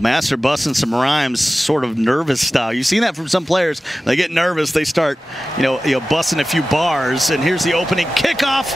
Mattster busting some rhymes, sort of nervous style. You've seen that from some players. They get nervous, they start, you know, you know, busting a few bars. And here's the opening kickoff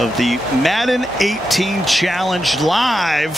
of the Madden 18 Challenge live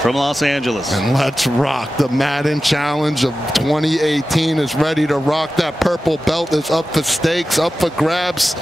from Los Angeles. And let's rock. The Madden Challenge of 2018 is ready to rock. That purple belt is up for stakes, up for grabs.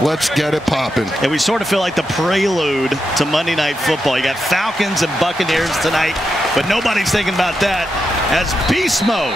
Let's get it popping. And we sort of feel like the prelude to Monday Night Football. You got Falcons and Buccaneers tonight, but nobody's thinking about that as Beast Mode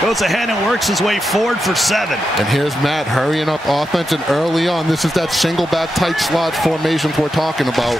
goes ahead and works his way forward for seven. And here's Matt hurrying up offense, and early on, this is that single back tight slot formations we're talking about.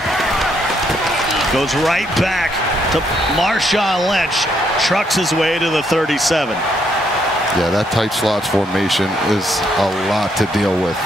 Goes right back to Marshawn Lynch, trucks his way to the 37. Yeah, that tight slots formation is a lot to deal with.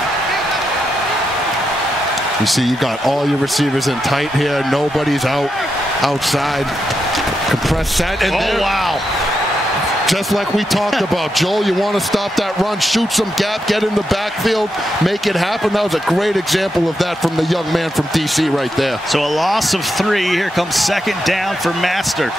You see, you got all your receivers in tight here. Nobody's out outside. Compressed set. And oh, there, wow. Just like we talked about. Joel, you want to stop that run, shoot some gap, get in the backfield, make it happen. That was a great example of that from the young man from D.C. right there. So a loss of three. Here comes second down for Mattster.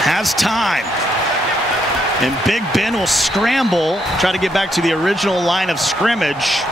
Has time. And Big Ben will scramble, try to get back to the original line of scrimmage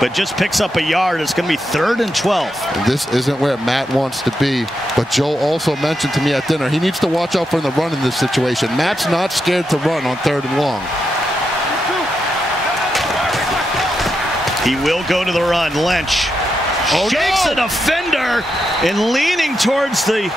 but just picks up a yard. It's going to be third and 12. This isn't where Matt wants to be, but Joe also mentioned to me at dinner he needs to watch out for the run in this situation. Matt's not scared to run on third and long. He will go to the run. Lynch oh, shakes no. a defender and leaning towards the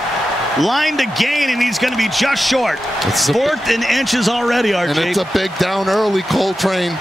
line to gain, and he's going to be just short. It's Fourth and inches already, RJ. And it's a big down early, Coltrane.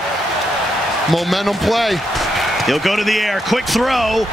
Momentum play. He'll go to the air, quick throw,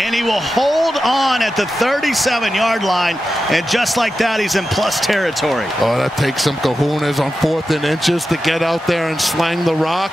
and he will hold on at the 37-yard line. And just like that, he's in plus territory. Oh, that takes some kahunas on fourth and inches to get out there and slang the rock.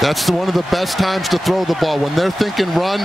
That's one of the best times to throw the ball. When they're thinking run,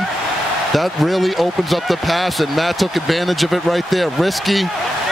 that really opens up the pass, and Matt took advantage of it right there. Risky,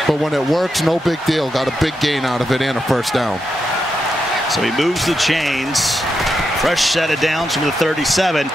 but when it works, no big deal. Got a big gain out of it and a first down. So he moves the chains. Fresh set of downs from the 37.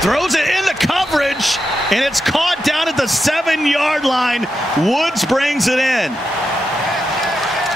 Throws it into coverage, and it's caught down at the seven yard line. Woods brings it in.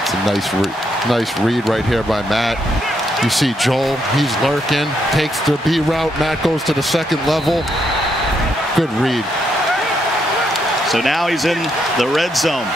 It's a nice, re nice read right here by Matt. You see Joel, he's lurking, takes the B route. Matt goes to the second level. Good read. So now he's in the red zone.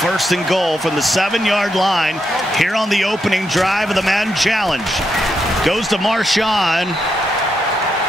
First and goal from the seven yard line here on the opening drive of the Madden Challenge. Goes to Marshawn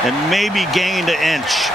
and maybe gained an inch.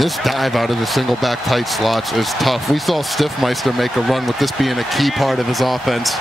This dive out of the single back tight slots is tough. We saw Stiffmeister make a run with this being a key part of his offense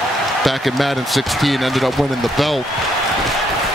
back in Madden 16, ended up winning the belt.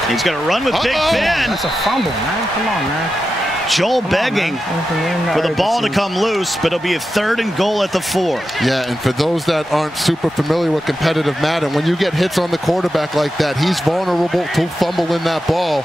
He's going to run with uh -oh. Big Ben. That's a fumble, man. Come on, man. Joel Come begging on, for the ball to come loose, but it'll be a third and goal at the four. Yeah, and for those that aren't super familiar with competitive Madden, when you get hits on the quarterback like that, he's vulnerable to fumble in that ball.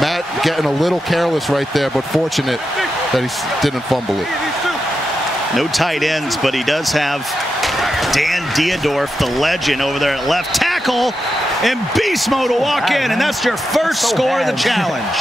Matt getting a little careless right there, but fortunate that he didn't fumble it. No tight ends, but he does have Dan Dierdorf, the legend, over there at left tackle, and beast mode to walk in, and that's your first so score bad. of the challenge.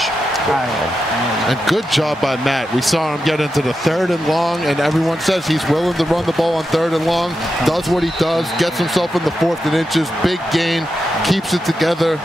And good job by Matt. We saw him get into the third and long, and everyone says he's willing to run the ball on third and long, does what he does, gets himself in the fourth and inches, big gain, keeps it together.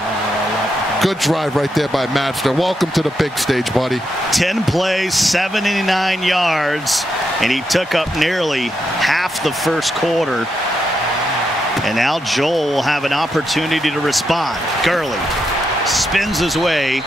Good drive right there by Mattster. Welcome to the big stage, buddy. 10 plays, 79 yards, and he took up nearly half the first quarter. And now Joel will have an opportunity to respond. Gurley spins his way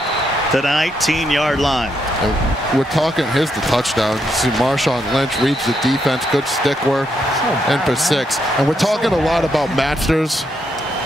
to the 19-yard line. And we're talking, here's the touchdown. You see Marshawn Lynch reads the defense, good stick work, and for six. And we're talking a lot about Mattster's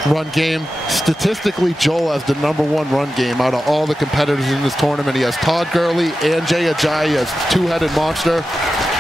run game. Statistically, Joel has the number one run game out of all the competitors in this tournament. He has Todd Gurley and Jay Ajayi as two-headed monster.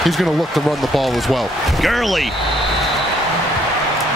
He's going to look to run the ball as well. Gurley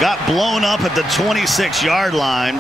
got blown up at the 26-yard line.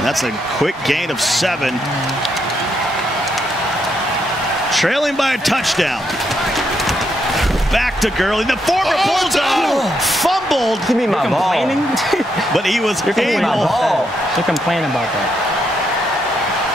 That's a quick gain of seven. Trailing by a touchdown. Back to Gurley. The former oh, Bulldog fumbled. Give me my You're ball. but he was You're able. My ball. You're complaining about that.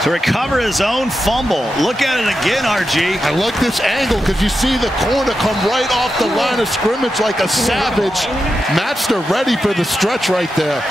To recover his own fumble. Look at it again, RG. I like this angle because you see the corner come right off the line of scrimmage like a savage. Mattster ready for the stretch right there.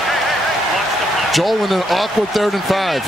Joel in an awkward third and five.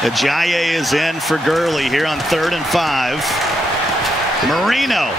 Ajayi is in for Gurley here on third and five. Marino.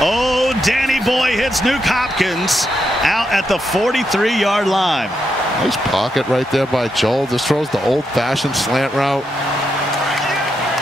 Oh, Danny Boy hits Nuke Hopkins out at the 43-yard line. Nice pocket right there by Joel. Just throws the old-fashioned slant route.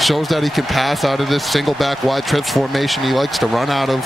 Shows that he can pass out of this single back wide trips formation he likes to run out of.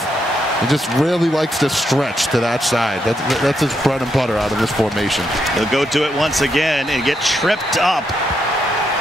He just really likes to stretch to that side. That's, that's his bread and butter out of this formation. He'll go to it once again and get tripped up.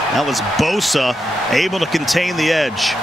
That was Bosa able to contain the edge.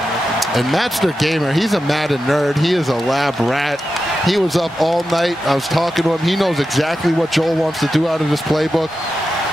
And Mattster Gamer, he's a Madden nerd. He is a lab rat. He was up all night. I was talking to him. He knows exactly what Joel wants to do out of this playbook.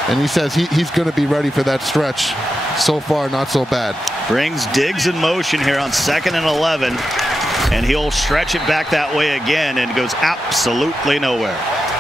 And he says he, he's going to be ready for that stretch. So far, not so bad. Brings Diggs in motion here on second and 11. And he'll stretch it back that way again and goes absolutely nowhere.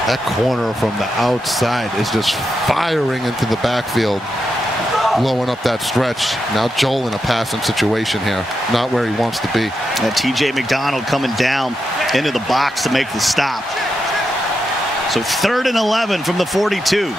That corner from the outside is just firing into the backfield blowing up that stretch. Now Joel in a passing situation here, not where he wants to be. And TJ McDonald coming down into the box to make the stop. So third and 11 from the 42.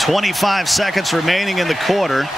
25 seconds remaining in the quarter.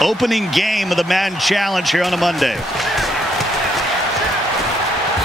Opening game of the Madden Challenge here on a Monday.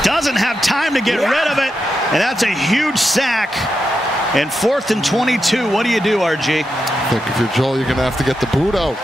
Doesn't have time to get yeah. rid of it, and that's a huge sack. And fourth and 22, what do you do, RG? I think if you're Joel, you're going to have to get the boot out.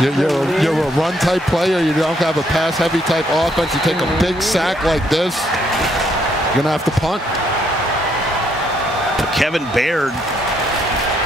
You're, you're, a, you're a run type player. You don't have a pass heavy type offense. You take a big sack like this, you're going to have to punt. Kevin Baird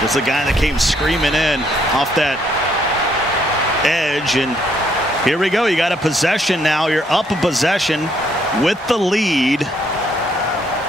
was the guy that came screaming in off that edge. And here we go. You got a possession now. You're up a possession with the lead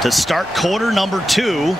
to start quarter number two.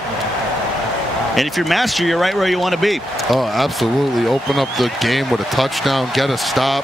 And if you're Mattster, you're right where you want to be. Oh, absolutely. Open up the game with a touchdown, get a stop.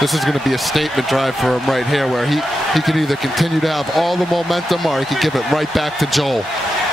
This is going to be a statement drive for him right here where he, he can either continue to have all the momentum or he can give it right back to Joel.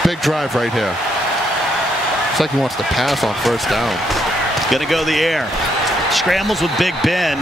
Big drive right here. It's like he wants to pass on first down. Going to go the air. Scrambles with Big Ben.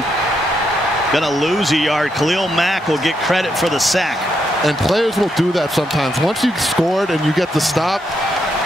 Going to lose a yard. Khalil Mack will get credit for the sack. And players will do that sometimes. Once you've scored and you get the stop,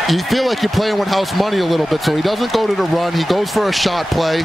you feel like you're playing with house money a little bit. So he doesn't go to the run. He goes for a shot play.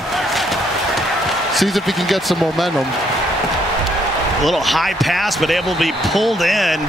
Sees if he can get some momentum. A little high pass, but able to be pulled in.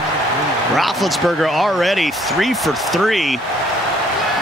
Roethlisberger already three for three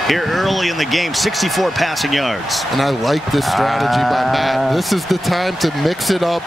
here early in the game, 64 passing yards. And I like this strategy by Matt. Ah. This is the time to mix it up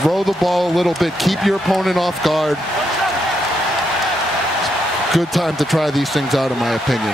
throw the ball a little bit, keep your opponent off guard. Good time to try these things out, in my opinion.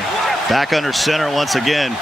Back under center once again.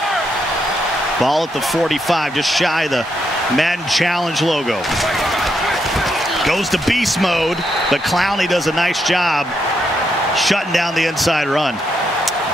Ball at the 45, just shy the Madden Challenge logo. Goes to beast mode, but Clowney does a nice job shutting down the inside run.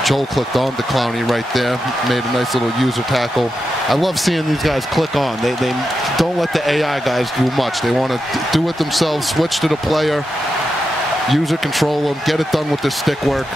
Joel clicked on to Clowney right there, made a nice little user tackle. I love seeing these guys click on. They, they don't let the AI guys do much. They want to do it themselves, switch to the player, user control them, get it done with the stick work.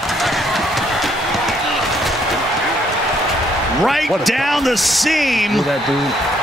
Right down the seam. that dude.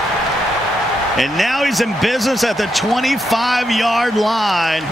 And now he's in business at the 25-yard line.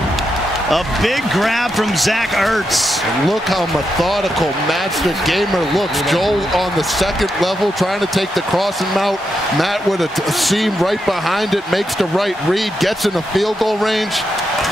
A big grab from Zach Ertz. And look how methodical Mattster Gamer looks. Joel on the second level trying to take the crossing out. Matt with a, seam right behind it, makes the right read, gets in the field goal range.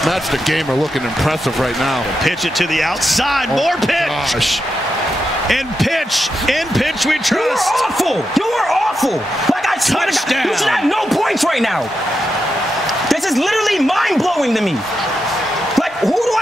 Mattster Gamer looking impressive right now. Pitch it to the outside. Oh, More pitch. Gosh. In pitch, in pitch we trust. You are awful. You are awful. Like I swear Touchdown. you should have no points right now. This is literally mind blowing to me.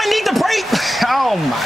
Who do I need to break? Oh my.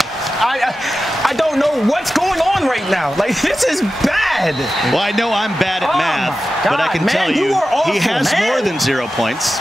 I, I, I don't know what's going on right now. Like this is bad. Well, I know I'm bad at oh math, but I can man, tell you, you awful, he has man. more than zero points.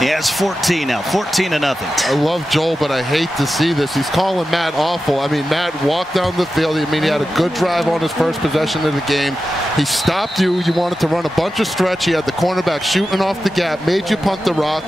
He has 14 now, 14 to nothing. I love Joel, but I hate to see this. He's calling Matt awful. I mean, Matt walked down the field. I mean, he had a good drive on his first possession of the game. He stopped you. You wanted to run a bunch of stretch. He had the cornerback shooting off the gap, made you punt the rock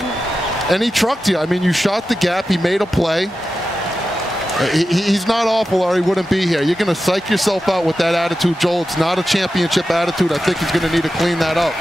and he trucked you. I mean, you shot the gap. He made a play. He, he's not awful or he wouldn't be here. You're going to psych yourself out with that attitude, Joel. It's not a championship attitude. I think he's going to need to clean that up.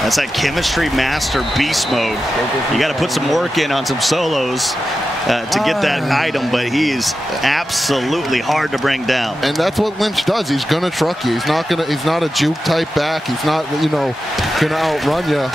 That's that chemistry master beast mode. You got to put some work in on some solos uh, to get that item, but he is absolutely hard to bring down. And that's what Lynch does. He's going to truck you. He's not going to. He's not a juke type back. He's not, you know, going to outrun you.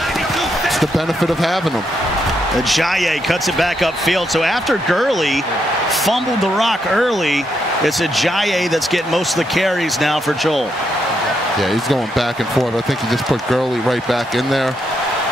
It's the benefit of having him. Ajayi cuts it back upfield. So after Gurley fumbled the rock early, it's Ajayi that's getting most of the carries now for Joel. Yeah, he's going back and forth. I think he just put Gurley right back in there.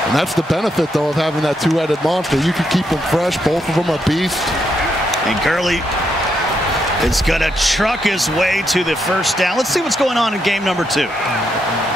And that's the benefit, though, of having that two-headed monster. You can keep them fresh. Both of them are beasts. And Gurley is going to truck his way to the first down. Let's see what's going on in game number two.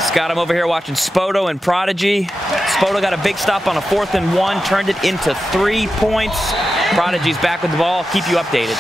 Scott, I'm over here watching Spoto and Prodigy. Spoto got a big stop on a fourth and one, turned it into three points. Prodigy's back with the ball. Keep you updated.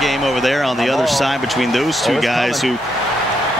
Game over there on the other side between those two guys who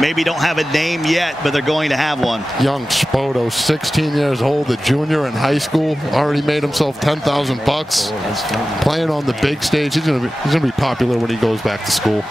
maybe don't have a name yet, but they're going to have one. Young Spoto, 16 years old, a junior in high school, already made himself 10,000 bucks, playing on the big stage. He's going to be he's going to be popular when he goes back to school.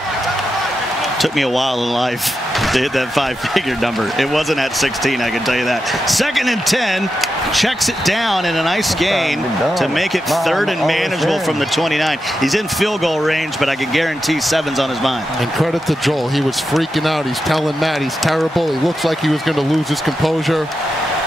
Took me a while in life to hit that five-figure number. It wasn't at 16, I can tell you that. Second and 10, checks it down in a nice gain to make it third and manageable from the 29. He's in field goal range, but I can guarantee seven's on his mind. And credit to Joel. He was freaking out. He's telling Matt he's terrible. He looks like he was going to lose his composure.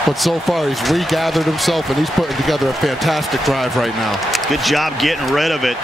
But so far, he's regathered himself, and he's putting together a fantastic drive right now. Good job getting rid of it.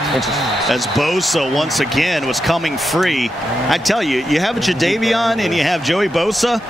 As Bosa once again was coming free. I tell you, you have a Jadeveon and you have Joey Bosa.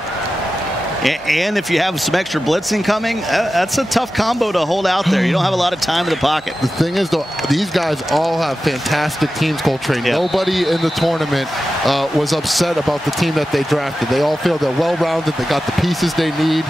And if you have some extra blitzing coming, uh, that's a tough combo to hold out there. You don't have a lot of time in the pocket. The thing is, though, these guys all have fantastic teams Coltrane. Yeah. Nobody in the tournament uh, was upset about the team that they drafted. They all feel they're well-rounded. They got the pieces they need.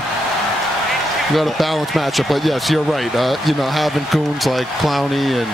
You got a balanced matchup. But yes, you're right. Uh, you know, having goons like Clowney and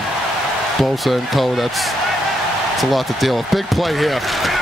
Bosa and Co. That's it's a lot to deal with. Big play here.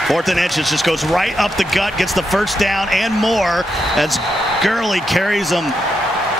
Fourth and inches just goes right up the gut, gets the first down and more as Gurley carries him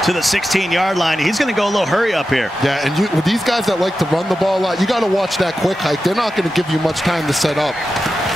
to the 16-yard line. He's going to go a little hurry up here. Yeah, and you, with these guys that like to run the ball a lot, you got to watch that quick hike. They're not going to give you much time to set up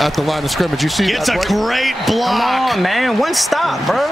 at the line of scrimmage. You see It's a right- great Come block. on, man. One stop, bro.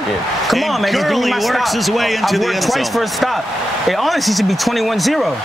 Come And on, man. Just Gurley works stop. his way into I the worked end twice zone. for a stop. It honestly should be 21-0.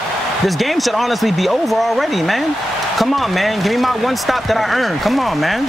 This game should honestly be over already, man. Come on, man. Give me my one stop that I earned. Come on, man.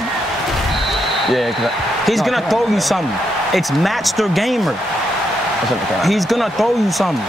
Yeah, I. He's No, gonna throw on. you something. It's Mattster Gamer. That's what the- He's gonna throw you something.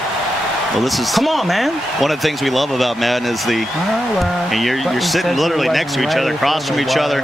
Well, this is Come on, man. one of the things we love about Madden is the oh, and you're you're sitting literally next to each other, across from each other.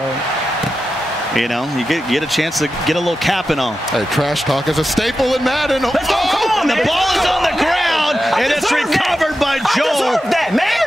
You know, you get get a chance to get a little capping on. Hey, trash talk is a staple in Madden. Let's go. Come on, oh, The ball is on the ground, I and it's deserve that. recovered by I Joel. deserve that, man.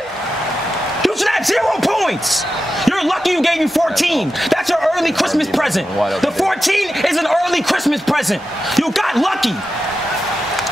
You should have zero points. You're lucky you gave me 14. That's your early Christmas present. The 14 is an early Christmas present. You got lucky.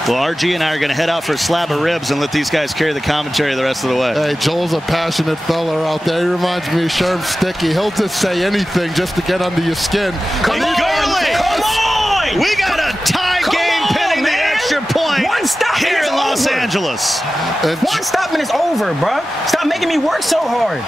Well, RG and I are going to head out for a slab of ribs and let these guys carry the commentary the rest of the way. Hey, Joel's a passionate fella out there. He reminds me of Sherm Sticky. He'll just say anything just to get under your skin. Come on, Gurley! Come on. We got a tie Come game on, pending the man. extra point One stop here in Los over. Angeles. And One stop and it's over, bruh. Stop making me work so hard.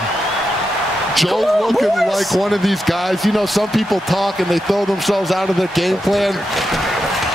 Joel's Come on, looking boys. like one of these guys. You know, some people talk and they throw themselves out of their game plan.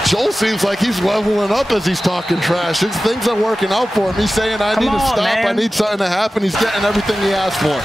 Joel seems like he's leveling up as he's talking trash. His things are working out for him. He's saying, I Come need to on, stop. I need something to happen. He's getting everything he asked for.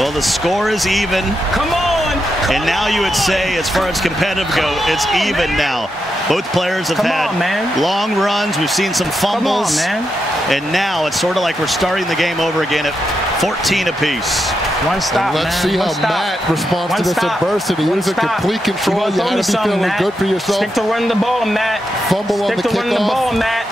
Well, the score is even, Come on. and now you would say, as far as competitive go, it's even now. Both players have Come had on, man. long runs. We've seen some Come on, fumbles. man. And now it's sort of like we're starting the game over again at 14 apiece. One stop, And let's man. see One how stop. Matt responds One to this stop. adversity. One He was in stop. complete control. You, gonna You had to be feeling Matt. good for yourself. Stick to running the ball, Matt. Fumble on Stick the to running the ball, Matt.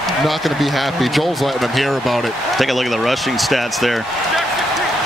Not going to be happy. Joel's letting him hear about it. Take a look at the rushing stats there.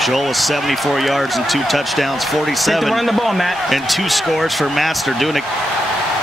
Joel with 74 yards and two touchdowns, 47. Stick to 47 running the ball, Matt. and two scores for Mattster, doing it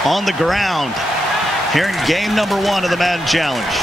on the ground. Here in game number one of the Madden Challenge.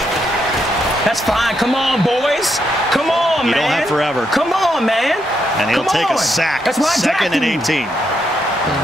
That's fine. Come on, boys. Come on, You man. don't have forever. Come on, man. And he'll Come take a sack. That's why Second and 18.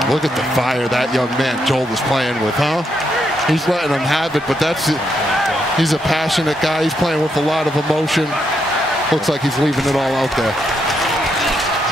Look at the fire that young man Joel was playing with, huh? He's letting him have it, but that's he's a passionate guy. He's playing with a lot of emotion. Looks like he's leaving it all out there.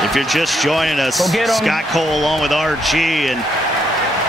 If you're just joining us, Go get 'em. Scott Cole along with RG, and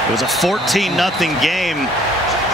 it was a 14-0 game.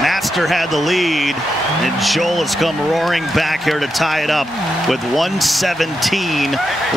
Mattster had the lead, and Joel has come roaring back here to tie it up with 117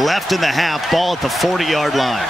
left in the half. Ball at the 40 yard line.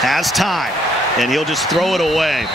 Has time, and he'll just throw it away.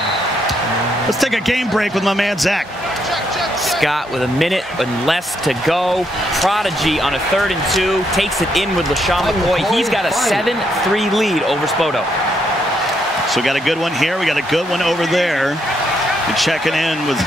Let's take a game break with my man Zach. Scott with a minute and less to go. Prodigy on a third and two takes it in with LeSean McCoy. He's got a 7-3 lead over Spoto. So we got a good one here. We got a good one over there. We're checking in with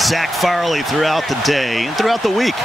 Zach Farley throughout the day and throughout the week.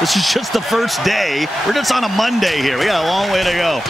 This is just the first day. We're just on a Monday here. We got a long way to go.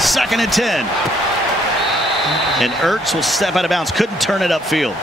Second and 10. And Ertz will step out of bounds. Couldn't turn it upfield.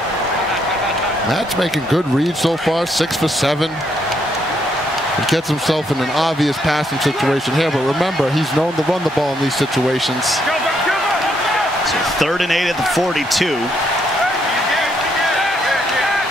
Matt's making good reads so far, six for seven. He gets himself in an obvious passing situation here, but remember, he's known to run the ball in these situations. So third and eight at the 42.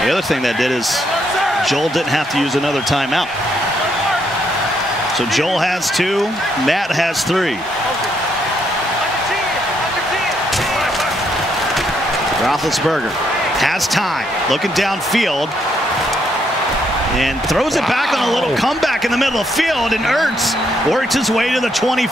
The other thing that did is Joel didn't have to use another timeout. So Joel has two, Matt has three. Roethlisberger has time, looking downfield, and throws it back on a little comeback in the middle of the field, and Ertz works his way to the 24.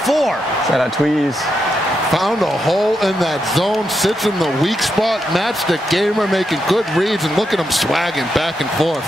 Shout out Tweez. Found a hole in that zone, sits in the weak spot. Mattster Gamer making good reads, and look at him swagging back and forth.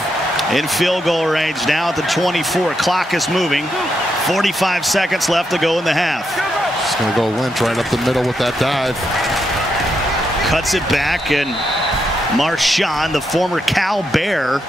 In field goal range now at the 24. Clock is moving. 45 seconds left to go in the half. Just gonna go Lynch right up the middle with that dive. Cuts it back, and Marshawn, the former Cal Bear,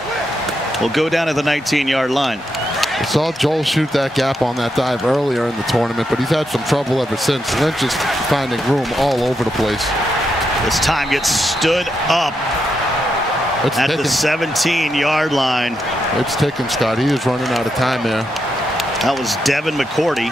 will go down at the 19-yard line. I saw Joel shoot that gap on that dive earlier in the tournament, but he's had some trouble ever since. Lynch is finding room all over the place. This time gets stood up It's at ticking. the 17-yard line. It's ticking, Scott. He is running out of time there. That was Devin McCourty,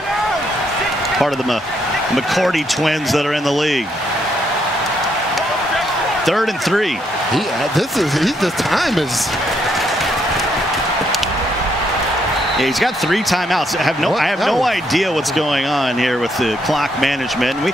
part of the McCourty twins that are in the league. Third and three. He, uh, this is he, the time is Yeah, he's got three timeouts. I have no, What? I have no idea what's going on here with the clock management. We,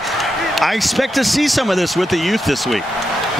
I expect to see some of this with the youth this week.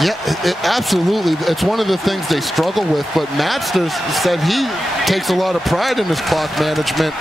Yeah, it, absolutely. It's one of the things they struggle with. But Matsters said he takes a lot of pride in his clock management.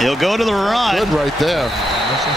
He'll go to the run, Good right there.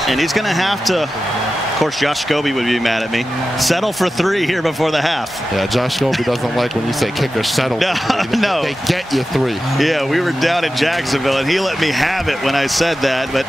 and he's going to have to. Of course, Josh Scobee would be mad at me. Settle for three here before the half. Yeah, Josh Scobee doesn't like when you say kicker settle. No, for three. no. They get you three. Yeah, we were down in Jacksonville, and he let me have it when I said that. But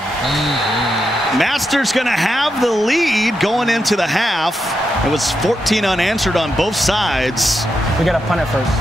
Mattster's going to have the lead going into the half. It was 14 unanswered on both sides. We got to punt it first.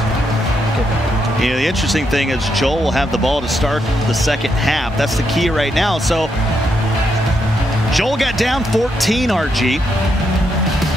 You know, the interesting thing is Joel will have the ball to start the second half. That's the key right now. So Joel got down 14 RG.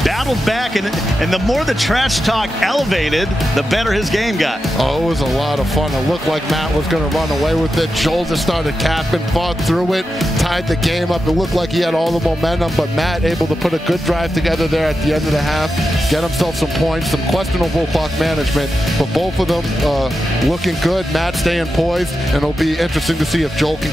Battled back, and, and the more the trash talk elevated, the better his game got. Oh, it was a lot of fun. It looked like Matt was going to run away with it. Joel just started capping, fought through it, tied the game up. It looked like he had all the momentum, but Matt able to put a good drive together there at the end of the half, get himself some points, some questionable clock management, but both of them uh, looking good. Matt staying poised, and it'll be interesting to see if Joel can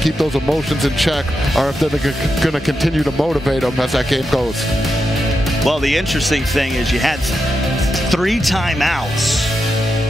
keep those emotions in check or if they're going to continue to motivate him as that game goes. Well, the interesting thing is you had three timeouts.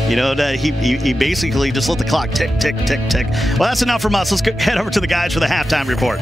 You know, that he, he, he basically just let the clock tick, tick, tick, tick. Well, that's enough from us. Let's go, head over to the guys for the halftime report.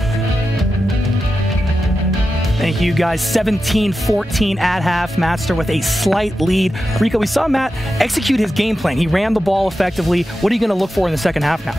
Thank you guys. 17-14 at half. Mattster with a slight lead. Rico, we saw Matt execute his game plan. He ran the ball effectively. What are you going to look for in the second half now?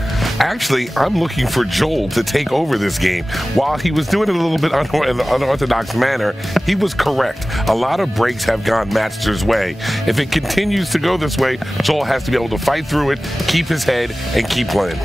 Actually, I'm looking for Joel to take over this game. While he was doing it a little bit in an unorthodox manner, he was correct. A lot of breaks have gone Mattster's way. If it continues to go this way, Joel has to be able to fight through it, keep his head, and keep playing.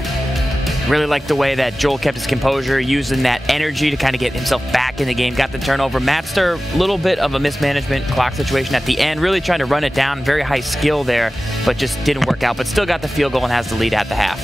Really liked the way that Joel kept his composure, using that energy to kind of get himself back in the game. Got the turnover. Mattster, a little bit of a mismanagement clock situation at the end. Really trying to run it down. Very high skill there, but just didn't work out. But still got the field goal and has the lead at the half.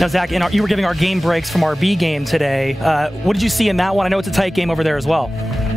Now, Zach, in our, you were giving our game breaks from our B game today. Uh, what did you see in that one? I know it's a tight game over there as well.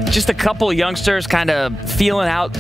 Just a couple youngsters kind of feeling out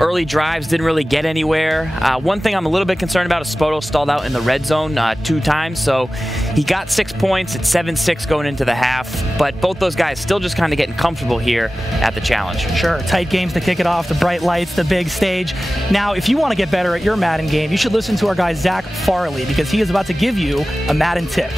early drives didn't really get anywhere. Uh, one thing I'm a little bit concerned about is Spoto stalled out in the red zone uh, two times, so he got six points at 7-6 going into the half. But both those guys still just kind of getting comfortable here at the challenge. Sure, tight games to kick it off, the bright lights, the big stage. Now, if you want to get better at your Madden game, you should listen to our guy Zach Farley because he is about to give you a Madden tip.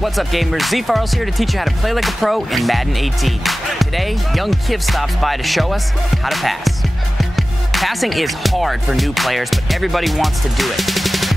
What's up, gamers? Z Farley's here to teach you how to play like a pro in Madden 18. Today, young Kiv stops by to show us how to pass. Passing is hard for new players, but everybody wants to do it.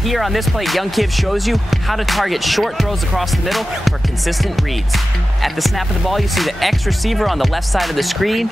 Here on this play, Young Kiv shows you how to target short throws across the middle for consistent reads. At the snap of the ball, you see the X receiver on the left side of the screen.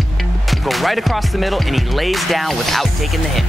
Go right across the middle, and he lays down without taking the hit.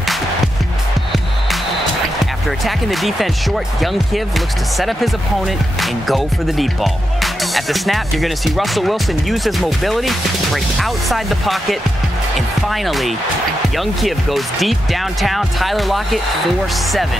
After attacking the defense short, young Kiv looks to set up his opponent and go for the deep ball. At the snap, you're going to see Russell Wilson use his mobility, break outside the pocket, and finally, young Kiv goes deep downtown. Tyler Lockett 4-7.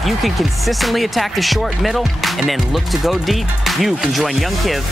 If you can consistently attack the short middle and then look to go deep, you can join young Kiv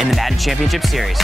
in the Madden Championship Series.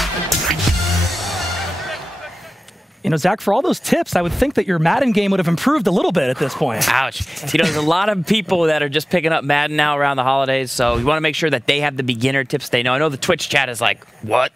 You know, Zach, for all those tips, I would think that your Madden game would have improved a little bit at this point. Ouch. You know, there's a lot of people that are just picking up Madden now around the holidays, so you want to make sure that they have the beginner tips they know. I know the Twitch chat is like, what?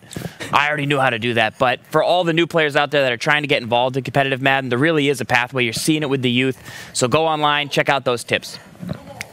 I already knew how to do that. But for all the new players out there that are trying to get involved in competitive Madden, there really is a pathway. You're seeing it with the youth. So go online, check out those tips.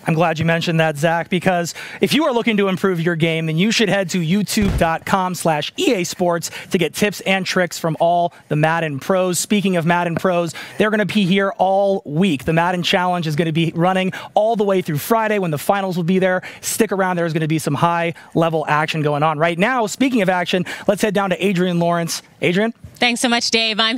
I'm glad you mentioned that, Zach, because if you are looking to improve your game, then you should head to youtube.com slash EA Sports to get tips and tricks from all the Madden pros. Speaking of Madden pros, they're going to be here all week. The Madden Challenge is going to be running all the way through Friday when the finals will be there. Stick around. There's going to be some high level action going on. Right now, speaking of action, let's head down to Adrian Lawrence. Adrian? Thanks so much, Dave. I'm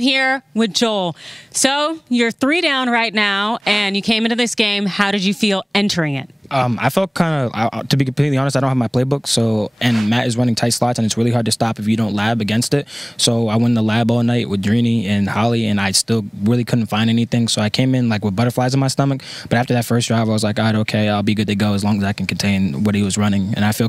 here with Joel. So you're three down right now, and you came into this game. How did you feel entering it? Um, I felt kind of, to be completely honest, I don't have my playbook. So, and Matt is running tight slots, and it's really hard to stop if you don't lab against it. So, I went in the lab all night with Drini and Holly, and I still really couldn't find anything. So, I came in like with butterflies in my stomach. But after that first drive, I was like, all right, okay, I'll be good to go as long as I can contain what he was running. And I feel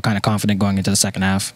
kind of confident going into the second half.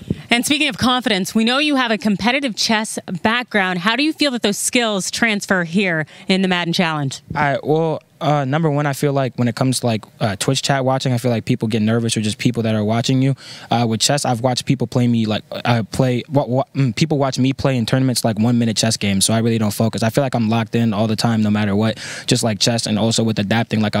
And speaking of confidence, we know you have a competitive chess background. How do you feel that those skills transfer here in the Madden Challenge? I well, uh, number one, I feel like when it comes to like uh, Twitch chat watching, I feel like people get nervous or just people that are watching you. Uh, with chess, I've watched people play me like I play. What, what, mm, people watch me play in tournaments like one minute chess games, so I really don't focus. I feel like I'm locked in all the time, no matter what. Just like chess, and also with adapting, like I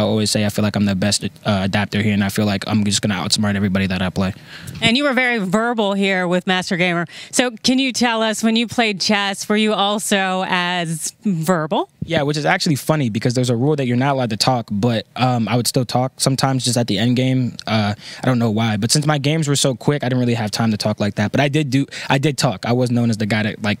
always say, I feel like I'm the best uh, adapter here, and I feel like I'm just gonna outsmart everybody that I play. And you were very verbal here with Mattster Gamer. So can you tell us when you played chess, were you also as verbal? Yeah, which is actually funny because there's a rule that you're not allowed to talk, but um, I would still talk sometimes just at the end game. Uh, I don't know why, but since my games were so quick, I didn't really have time to talk like that. But I did do, I did talk. I was known as the guy that like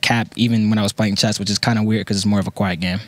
cap even when I was playing chess, which is kind of weird because it's more of a quiet game.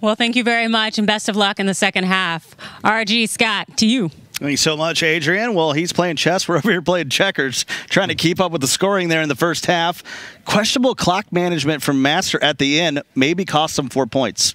Well, thank you very much, and best of luck in the second half. RG Scott, to you. Thanks so much, Adrian. Well, he's playing chess. We're over here playing checkers, trying to keep up with the scoring there in the first half. Questionable clock management from Mattster at the end maybe cost him four points.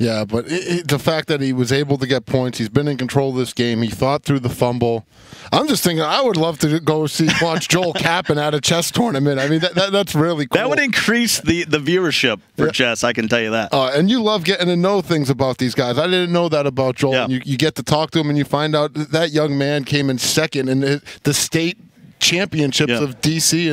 Yeah, but it, it, the fact that he was able to get points, he's been in control of this game. He thought through the fumble. I'm just thinking, I would love to go see watch Joel Kappen at a chess tournament. I mean, that, that, that's really cool. That would increase the, the viewership for yeah. chess. I can tell you that. Uh, and you love getting to know things about these guys. I didn't know that about Joel. Yeah. You, you get to talk to him, and you find out that young man came in second in the state championships yeah. of DC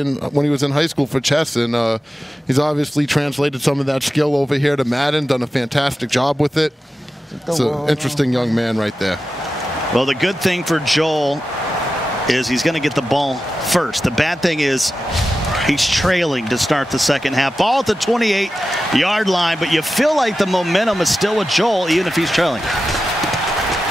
and when he was in high school for chess, and uh, he's obviously translated some of that skill over here to Madden. Done a fantastic job with it. It's an interesting young man right there. Well, the good thing for Joel is he's going to get the ball first. The bad thing is he's trailing to start the second half. Ball at the 28 yard line, but you feel like the momentum is still with Joel, even if he's trailing.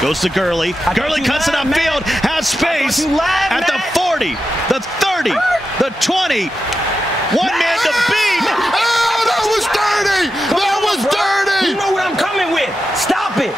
Goes to Gurley. Gurley cuts it upfield, has space at the 40, the 30, the 20. One man to beat. Oh, that was dirty. That was dirty. You know what I'm coming with. Stop it,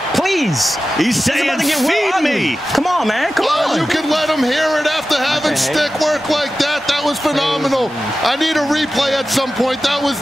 please. He's saying, feed me. Come on, man. Come well, on. You can let him hear it after having stick work like that. That was phenomenal. I need a replay at some point. That was,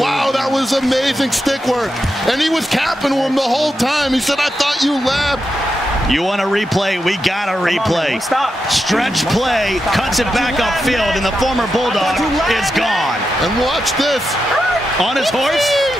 wow, that was amazing stick work. And he was capping him the whole time. He said, I thought you labbed. You want a replay? We got a replay. On, Stop. Stretch play, cuts it back upfield, and the former Bulldog is gone. And watch this. On his horse?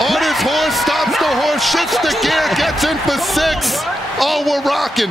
Oh. On his horse, stops the horse, shifts the gear, gets in for six. Oh, we're rocking.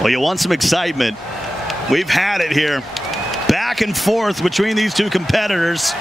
Well, you want some excitement. We've had it here. Back and forth between these two competitors.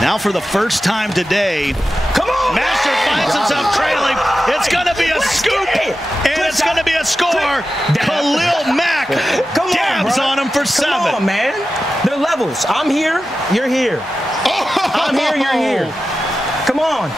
Now, for the first time today, Come on, Mattster man! finds himself trailing. It's going to be a scoop, and it's going to be a score. Khalil Mack Come on, dabs on him for Come seven. on, man. Levels. I'm here. You're here. I'm here. You're here. Come on.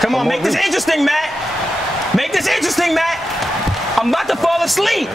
Come on. Make this interesting, Matt. Make this interesting, Matt. I'm about to fall asleep.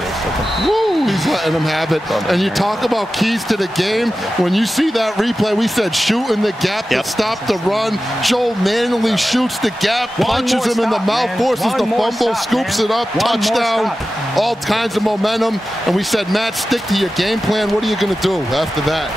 Woo, he's letting them have it. Oh, and you talk about keys to the game. When you see that replay, we said shoot in the gap Yep. to stop the run. Joel manually shoots the gap, One punches more him in the mouth, man. forces One the fumble, stop, scoops man. it up, One touchdown, all kinds of momentum. And we said, Matt, stick to your game plan. What are you going to do after that?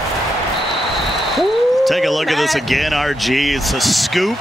Take a look at this again, RG. It's a scoop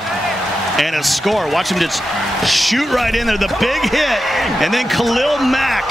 and a score. Watch him just shoot right in there. The big hit, and then Khalil Mack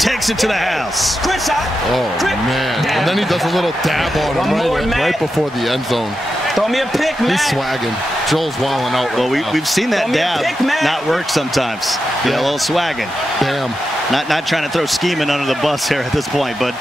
takes it to the house. Oh, man. And then he does a little dab on him right, Matt. right before the end zone. Throw me a pick, He's swagging. Joel's walling out. Well, right we, now. we've seen that Throw dab pick, not work sometimes. You know, a little swagging. Bam. Not not trying to throw scheming under the bus here at this point, but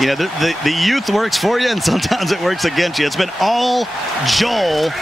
you know the, the, the youth works for you, and sometimes it works against you. It's been all Joel.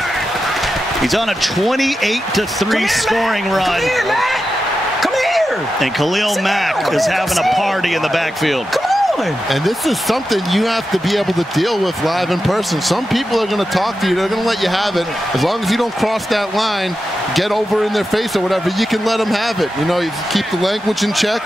He's on a 28 to three here, scoring Matt. run, Come here, Matt. Come here. and Khalil Sit Mack down. is here, having a party in the backfield. Come on. And this is something you have to be able to deal with live in person. Some people are going to talk to you. They're going to let you have it. As long as you don't cross that line, get over in their face or whatever, you can let them have it. You know, you keep the language in check.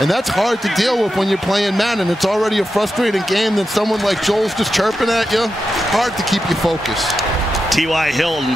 And that's hard to deal with when you're playing Madden. It's already a frustrating game. Then someone like Joel's just chirping at you. Hard to keep you focused. T.Y. Hilton.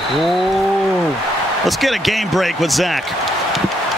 Let's get a game break with Zach.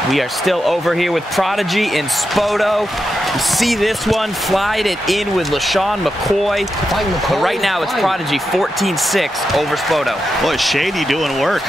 We are still over here with Prodigy and Spoto. You see this one, flied it in with LeSean McCoy. But right now it's Prodigy 14-6 over Spoto. Boy, Shady doing work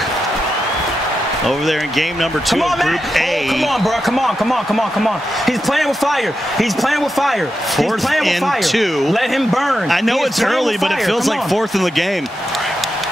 over there in game number two on, of Group Matt. A. Oh, come on, bro. Come on, come on, come on, come on. He's playing with fire. He's playing with fire. Fourth He's playing with fire. two. Let him burn. I know He it's early, but it feels Come like on. fourth in the game.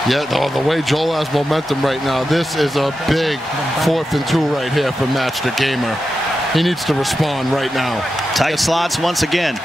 Yeah, oh, the way Joel has momentum right now, this is a big fourth and two right here for Mattster Gamer. He needs to respond right now. Tight slots once again.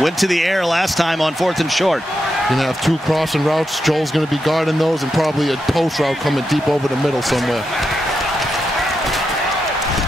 Went to the air last time on fourth and short. You're gonna have two crossing routes. Joel's gonna be guarding those, and probably a post route coming deep over the middle somewhere.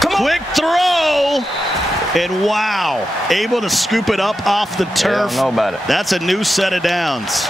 Quick throw. And wow, able to scoop it up off the I turf. don't know about it. That's a new set of downs.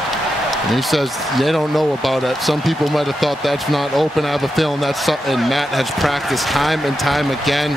And he says they don't know about it. Some people might have thought that's not open. I have a feeling that's something Matt has practiced time and time again,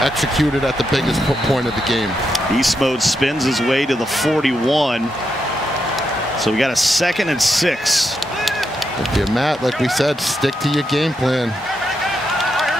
executed at the biggest point of the game. Beast mode spins his way to the 41. So we got a second and six. If you're Matt, like we said, stick to your game plan.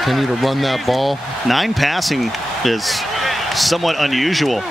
Continue to run that ball. Nine passing is somewhat unusual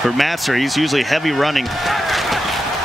for Mattster. He's usually heavy running,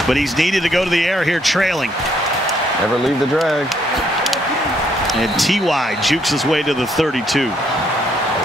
but he's needed to go to the air here trailing. Never leave the drag. And Ty jukes his way to the 32.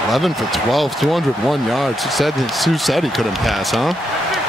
11 for 12, 201 yards. He said, Sue said he couldn't pass, huh?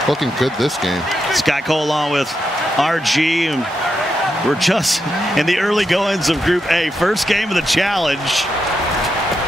Looking good this game. Scott Cole along with RG. And we're just in the early goings of Group A. First game of the challenge.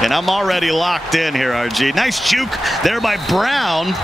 And I'm already locked in here, RG. Nice juke there by Brown.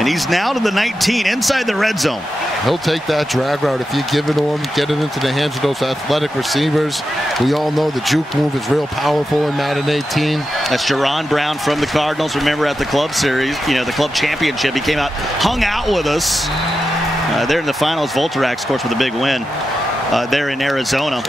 And he's now to the 19 inside the red zone. He'll take that drag route if you give it to him, get it into the hands of those athletic receivers. We all know the juke move is real powerful in Madden 18. That's Jaron Brown from the Cardinals. Remember at the club series, you know, the club championship, he came out, hung out with us. Uh, there in the finals, Volterax, of course, with a big win uh, there in Arizona.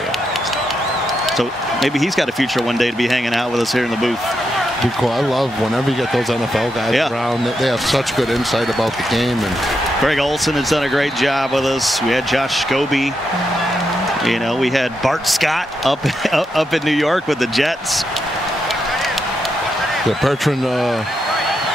So maybe he's got a future one day to be hanging out with us here in the booth. Be cool. I love whenever you get those NFL guys Yeah. around. They have such good insight about the game. And Greg Olsen has done a great job with us. We had Josh Scobee. You know, we had Bart Scott up up in New York with the Jets. the Bertrand uh,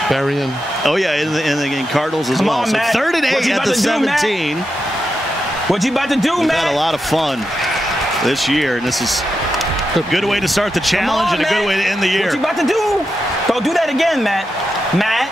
Berrien. Oh yeah, in the, in the in Cardinals as Come well. on, so Matt. third and What eight you at about the to do, Matt? 17. What you about to do, We've man? had a lot of fun this year, and this is a good way to start the challenge on, and a good way to end the year. What you about to do? Don't do that again, Matt. Matt.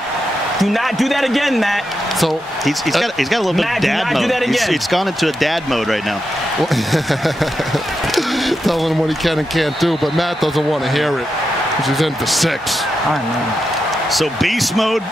Do not do that again, Matt. So He's, he's uh, got he's got a little bit Matt, of do dad not do mode. that He's- again. it's gone into a dad mode right now. telling him what he can and can't do, but Matt doesn't want to hear it. 'cause He's in for six. All right, man. So beast mode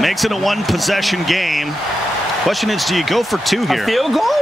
makes it a one possession game. Question is, do you go for two here? A field goal?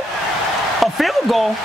A field goal?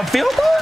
A field goal?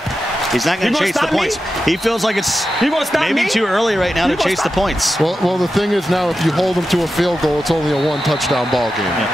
He's not going to chase the stop me? points. He feels like it's You maybe me? too early right now You to gonna chase the points. Well, well, the thing is now, if you hold him to a field goal, it's only a one touchdown ball game.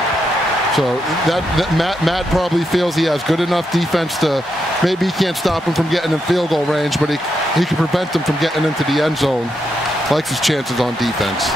So that, that Matt Matt probably feels he has good enough defense to maybe he can't stop him from getting in field goal range, but he he can prevent him from getting into the end zone. Likes his chances on defense.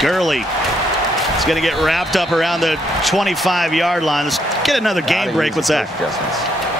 Gurley is going to get wrapped up around the 25 yard line. Let's get another game break with Zach.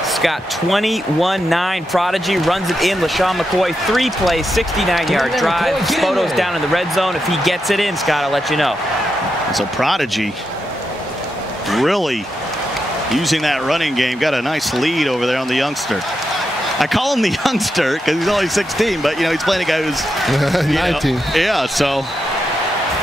Scott 21-9 Prodigy runs it in. LeSean McCoy three plays, 69 yard drive. McCoy, get in Photos down in the red zone. If he gets it in, Scott, I'll let you know. So Prodigy really using that running game. Got a nice lead over there on the youngster. I call him the youngster because he's only 16, but you know he's playing a guy who's you know, 19. yeah, so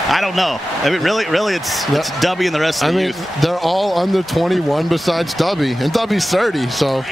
I don't know. I mean, really, really, it's it's Dubby and the rest of I the mean, youth, they're all under 21 besides Dubby, and Dubby's 30. So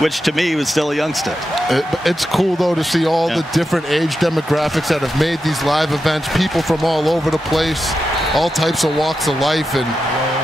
which to me was still a youngster. it, it's cool though to see all Yeah. the different age demographics that have made these live events. People from all over the place, all types of walks of life, and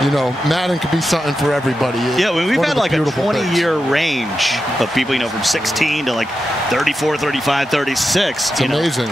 you know, Madden could be something for everybody. Yeah, we've had like a 20 things. year range of people, you know, from 16 to like 34, 35, 36. It's you know. amazing.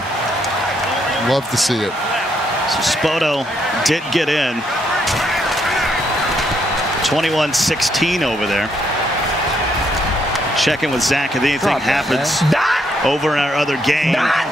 Love to see it. So Spoto did get in. 21-16 over there. Checking with Zach if anything happens Dot! over in our other game. Dot!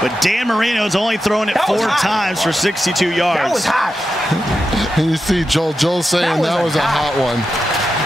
But Dan Marino's only thrown it That four times for 62 yards. That was hot. You see Joel, Joel saying That that was was, a a hot one.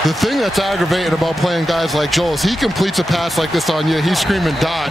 The thing that's aggravating about playing guys like Joel is he completes a pass like this on you, he's screaming dot.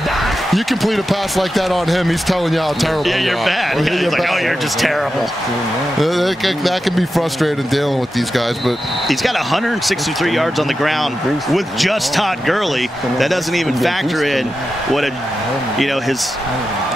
You complete a pass like that on him, he's telling you how terrible Yeah, you you're bad. Or, Yeah, he's "You're like, oh, you're just terrible. Uh, That can, that can be frustrating dealing with these guys, but He's got 163 yards on the ground with just Todd Gurley. That doesn't even factor in what a, you know, his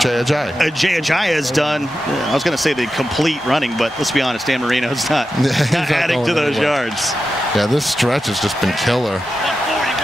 Jay Ajayi. uh, Jay Ajayi has done. I was going to say the complete running, but let's be honest, Dan Marino's not, not not adding to those anywhere. yards. Yeah, this stretch has just been killer.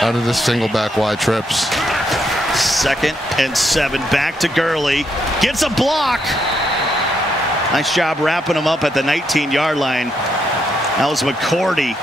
Out of this single back wide trips. Second and seven. Back to Gurley. Gets a block. Nice job wrapping him up at the 19 yard line. That was McCourty.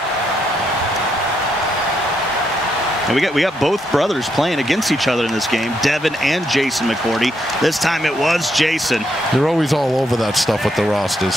And we got we got both brothers playing against each other in this game, Devin and Jason McCourty. This time it was Jason. They're always all over that stuff with the rosters.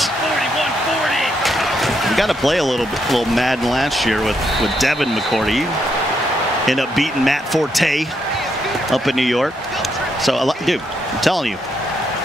We got to play a little bit, little Madden last year with with Devin McCourty. End up beating Matt Forte up in New York. So, a dude, I'm telling you,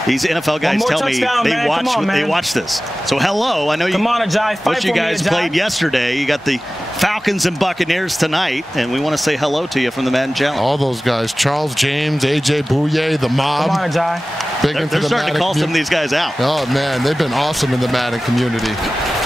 these NFL guys more tell me touchdown, they man. watch on, they man. watch this. So, hello, I know you. Come on, Ajay. Fight What you for me, guys played yesterday. You got the Falcons and Buccaneers tonight, and we want to say hello to you from the Madden Challenge. All those guys. Charles James, AJ Bouye, the mob. Come on, Ajay. Big They're, into they're the starting to call some of these guys out. Oh man, they've been awesome in the Madden community.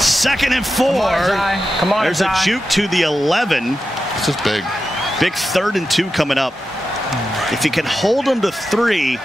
Second and four. Come on, Ajay. Come on, There's a juke to the 11. This is big. Big third and two coming up. If he can hold them to three,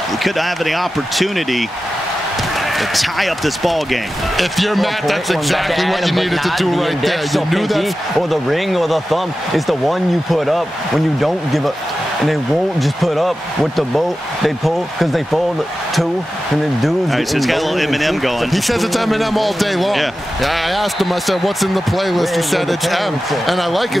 he could have the opportunity to tie up this ball game. If you're Matt, that's exactly what you needed to do right there. You knew that. Or the ring or the thumb is the one you put up when you don't give up. And they won't just put up with the boat they pull because they fold two and the dudes. All right, so he's got a little Eminem going. He says it's Eminem all day long. Yeah. I asked him. I said, "What's in the playlist?" He said it's M, and I like it.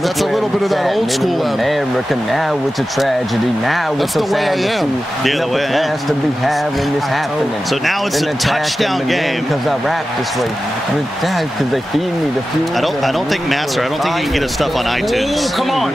That's a little bit of that old school M. America now it's a tragedy. Now That's it's a the way I am. Yeah, the way I am. class to be having this happening. So now it's a touchdown game. Because I rap this way. Because they feed me the fuel. I don't- I don't think Mattster, I don't think you can get his stuff on iTunes. Ooh, come on.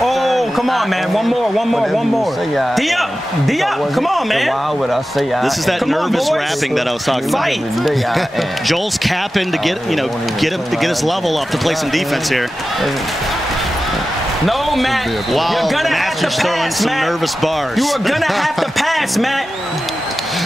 Oh, come on, man. One more, one more, whatever one more. say, I D up, If D I up. Come on, man. Why would I say I This is that Come on, nervous boys. rapping that I was talking about. Fight. Every day Joel's capping to get, you know, get him to get his level up to play some defense here. No, Matt. Should be a- You're gonna have to Mattster's throwing pass, some Matt. nervous bars. You are gonna have to pass, Matt.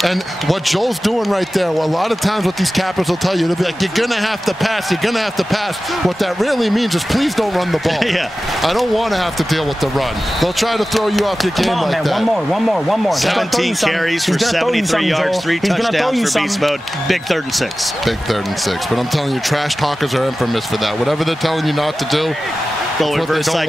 And what Joel's doing right there, well, a lot of times what these cappers will tell you, they'll be like, you're going to have to pass, you're going to have to pass. What that really means is please don't run the ball. Yeah. I don't want to have to deal with the run. They'll try to throw you off your game on, like man. that. One more, one more, one more. He's gonna throw 17 carries for gonna throw you 73 yards, Joel. three He's gonna throw you touchdowns for beast mode. Big third and six. Big third and six. But I'm telling you, trash talkers are infamous for that. Whatever they're telling you not to do, Little it's what they reverse don't want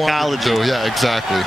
to psychology. do. Yeah, exactly.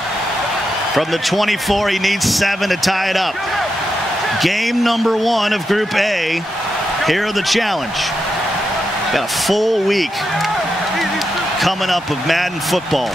From the 24, he needs seven to tie it up. Game number one of Group A. Here are the challenge. Got a full week coming up of Madden football.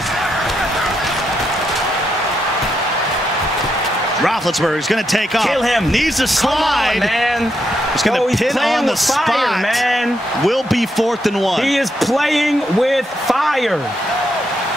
Roethlisberger's going to take off. Kill him. Needs to Come slide. on, man. He's going Oh, to he's pin playing on the with fire, spot. man. Will be fourth and one. He is playing with fire.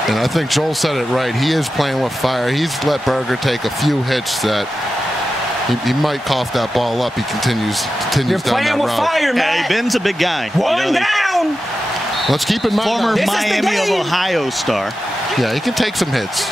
And I think Joel said it right. He is playing with fire. He's let Berger take a few hits that he, he might cough that ball up. He continues continues You're down playing that with route. fire, Hey. Ben's a big guy. You know, down. Let's keep in mind. Former This Miami of. Ohio star. yeah, he can take some hits.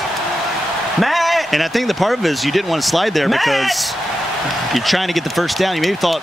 Matt. And I think the part of it is you didn't want to slide there Matt! because you're trying to get the first down. You maybe thought,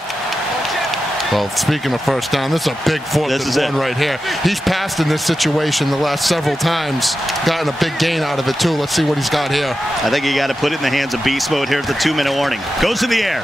Well, speaking of first down, this is a big fourth This and is one it. right here. He's passed in this situation the last several times, gotten a big gain out of it too. Let's see what he's got here. I think you got to put it in the hands of beast mode. Here's the two minute warning. Goes to the air.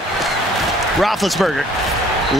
Roethlisberger.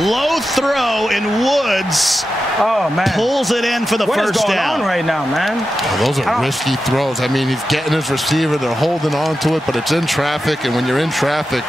Low throw in Woods. Oh man. Pulls it in for the What is first going down. on right now, man? Oh, those are risky throws. I mean, he's getting his receiver, they're holding on to it, but it's in traffic, and when you're in traffic,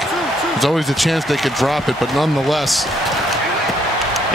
there's always a chance they could drop it, but nonetheless,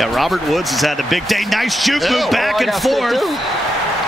Yeah, Robert Woods has had a big day. Nice juke Ew. move back Oh, and forth. too.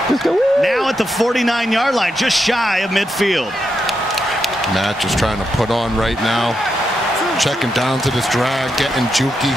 Just go, woo. Now at the 49 yard line, just shy of midfield. Matt just trying to put on right now. Checking down to this drag, getting jukey.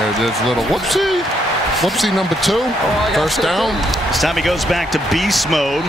There it is, little whoopsie. Whoopsie number two. First down. This time he goes back to beast mode.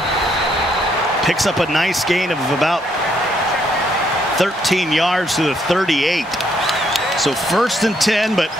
Picks up a nice gain of about 13 yards to the 38. So first and 10, but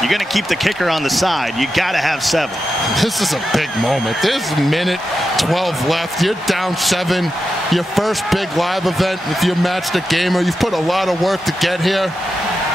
you're going to keep the kicker on the side. You got to have seven. This is a big moment. There's a minute 12 left. You're down seven. Your first big live event. If you're Mattster Gamer, you've put a lot of work to get here.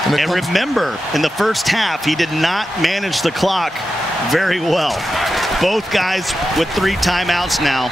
And And remember, in the first half, he did not manage the clock very well. Both guys with three timeouts now.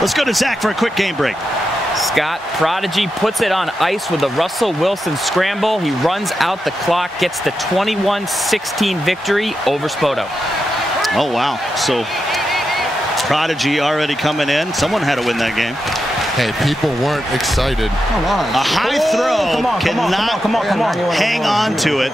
Let's go to Zach for a quick game break. Prodigy puts it on ice with the Russell Wilson scramble. He runs out the clock, gets the 21-16 victory over Spoto. Oh, wow. So, Prodigy already coming in. Someone had to win that game. Hey, people weren't excited. Come on. A high Oh, throw come on, come on, cannot come on, come on, come on. hang on to it.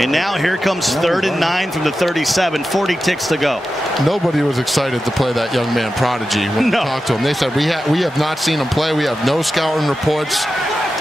And now here comes third and nine from the 37. 40 ticks to go. Nobody was excited to play that young man Prodigy when No. we talked to him. They said we ha- we have not seen him play. We have no scouting reports.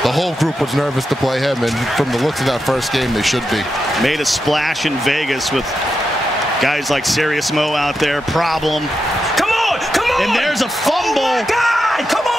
The whole group was nervous to play him, and from the looks of that first game, they should be. Made a splash in Vegas with guys like Serious Mo out there. Problem. Come on, come on. And there's a fumble. Oh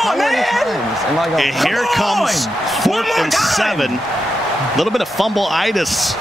my How on, many man. times am I going And here Come comes fourth One and time. seven. A little bit of fumble-itis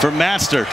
for Mattster.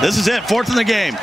This is it. Fourth in the game.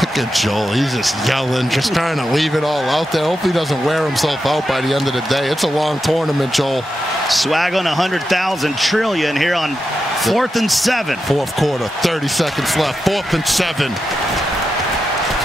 Look at Joel. He's just yelling, just trying to leave it all out there. Hopefully, he doesn't wear himself out by the end of the day. It's a long tournament, Joel. Swag on 100,000 trillion here on fourth and seven. Fourth quarter, 30 seconds left. Fourth and seven.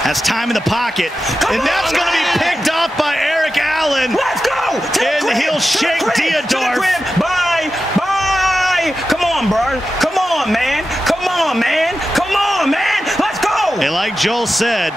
Has time in the pocket. Come and that's going to be picked picked off by Eric Allen. Let's go. To the And crib, he'll to the shake crib, to the crib. Bye, bye. Come on, bro. Come on, man. Come on, man. Come on, man. Let's go. And like Joel said,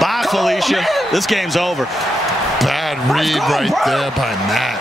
bye, Come Felicia. man. this game's over. Bad read go, right bro. there by Matt.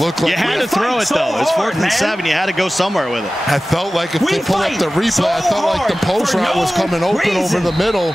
Look like You had to throw it, so though. It's hard, fourth and seven. You had to go somewhere with it. I felt like if We they pull up the replay, so I felt like the post for route was coming open over the middle,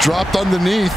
dropped underneath.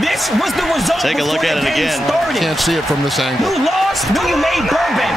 This was the result. Take a look at the it game again. Started. Can't see it from this angle. You lost when you made bourbon.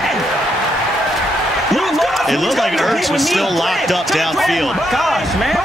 You lost. It when looked like got Ertz was still to locked up to the crib. downfield. Gosh, man.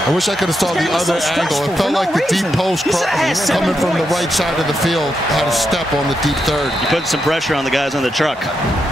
I wish I could have saw the other so angle. It felt for like no the deep post You cro- should've had seven coming from the right side of the field had a step on the deep third. You put some pressure on the guys on the truck.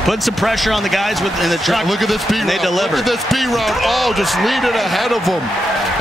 Put some pressure on the guys with, in the truck. Look at this B and route. They delivered. Look at this B route. Oh, just lead it ahead of them.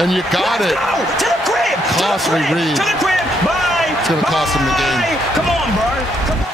And you got Let's it. go to to the Costly crib, read. To the crib. Bye. It's gonna cost him the game. Come on, bro. Come on.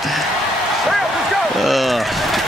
Uh,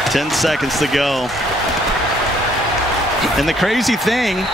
10 seconds to go. And the crazy thing,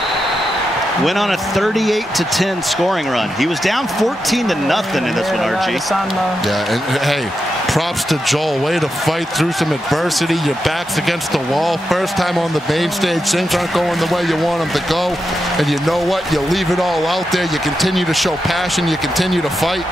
went on a 38 to 10 scoring run. He was down 14 to nothing in this one, Archie. Yeah, and and, hey, props to Joel. Way to fight through some adversity. Your back's against the wall. First time on the main stage. Things aren't going the way you want them to go. And you know what? You leave it all out there. You continue to show passion. You continue to fight.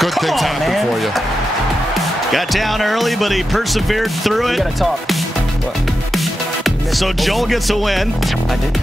Good Come things on, happen man. for you. Got down early, but he persevered through You it. gotta talk. So Joel gets a win. I did.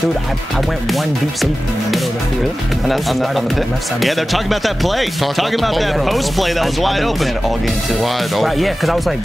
Dude, I, I went one deep safety in the middle of the field. Really? And the On that- post on was the- wide on the open pick? left side Yeah, they're talking about that play. Talk talking about about that post. post play that was I've wide open. at all game too. Wide open. Right, yeah, because I was like,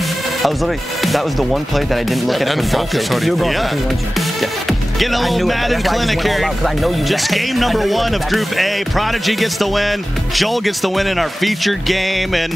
I was literally that was the one play that I didn't look at And for the drop focus, safety. hoodie. you're going Yeah. for three, weren't you? Yeah. Getting a little knew it. Madden That's why I just clinic here. I know you Just game number one of Group A. Prodigy gets the win. Joel gets the win in our featured game, and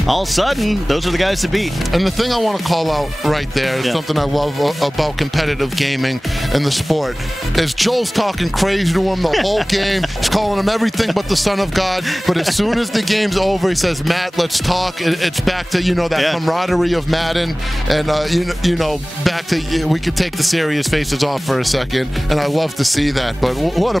all of a sudden, those are the guys to beat. And the thing I want to call out right there is Yeah. something I love about competitive gaming and the sport is Joel's talking crazy to him the whole game. He's calling him everything but the son of God. But as soon as the game's over, he says, "Matt, let's talk." It's back to you know that Yeah. camaraderie of Madden, and uh, you know, you know back to we could take the serious faces off for a second, and I love to see that. But what a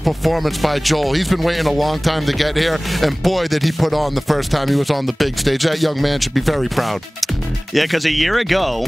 performance by Joel! He's been waiting a long time to get here, and boy, did he put on the first time he was on the big stage. That young man should be very proud. Yeah, because a year ago,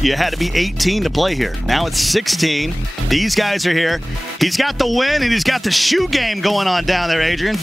you had to be 18 to play here. Now it's 16. These guys are here. He's got the win, and he's got the shoe game going on down there, Adrian.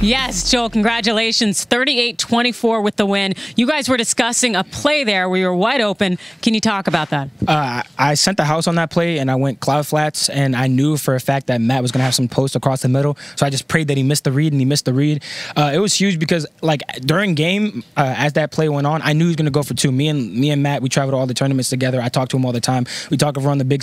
Yes, Joel, congratulations. 38 24 with the win. You guys were discussing a play there where you were wide open. Can you talk about that? Uh, I sent the house on that play and I went cloud flats and I knew for a fact that Matt was going to have some post across the middle. So I just prayed that he missed the read and he missed the read. Uh, it was huge because like during game, uh, as that play went on, I knew he was going to go for two. Me and me and Matt, we traveled all the tournaments together. I talk to him all the time. We talk over on the big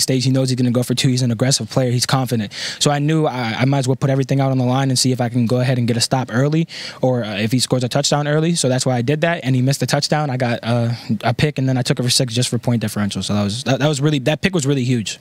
stage. He knows he's going to go for two. He's an aggressive player. He's confident. So I knew I, I might as well put everything out on the line and see if I can go ahead and get a stop early or uh, if he scores a touchdown early. So that's why I did that. And he missed the touchdown. I got uh, a pick and then I took it for six just for point differential. So that was that, that was really that pick was really huge.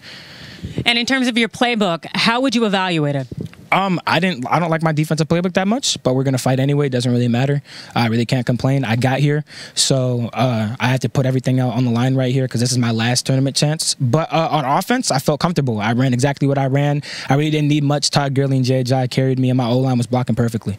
And in terms of your playbook, how would you evaluate it? Um, I didn't. I don't like my defensive playbook that much, but we're gonna fight anyway. It doesn't really matter. I really can't complain. I got here, so uh, I have to put everything out on the line right here because this is my last tournament chance. But uh, on offense, I felt comfortable. I ran exactly what I ran. I really didn't need much. Todd Gurley and Jai carried me, and my O line was blocking perfectly.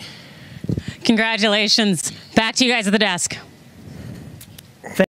Congratulations. Back to you guys at the desk.